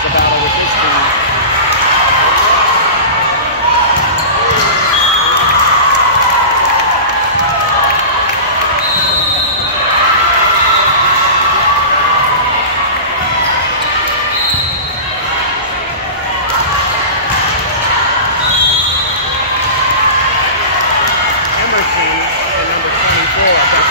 cares about it.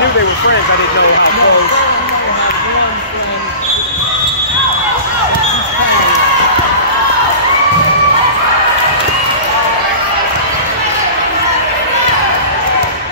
knew they were friends. I didn't know how close.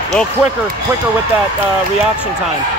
A little quicker, quicker with that uh, reaction time.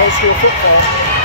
high school football.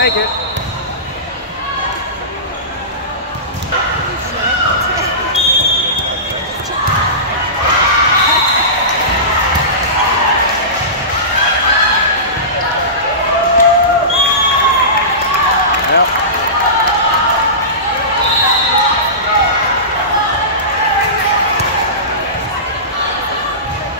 take it.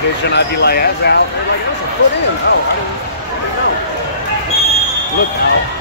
vision, I'd be like, that's out. They're like, that's a foot in. Oh, I didn't, I didn't know. Look out.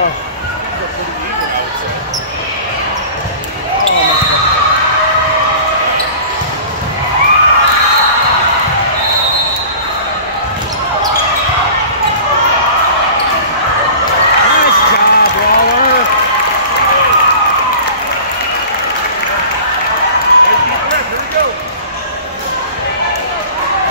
Oh.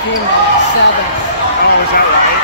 Oh, is that right?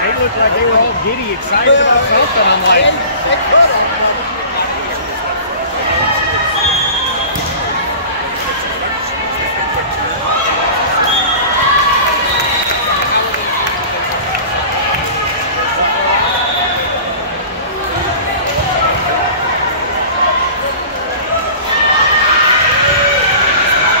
They looked like they were all giddy excited about something. I'm like...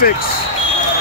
Twenty-six.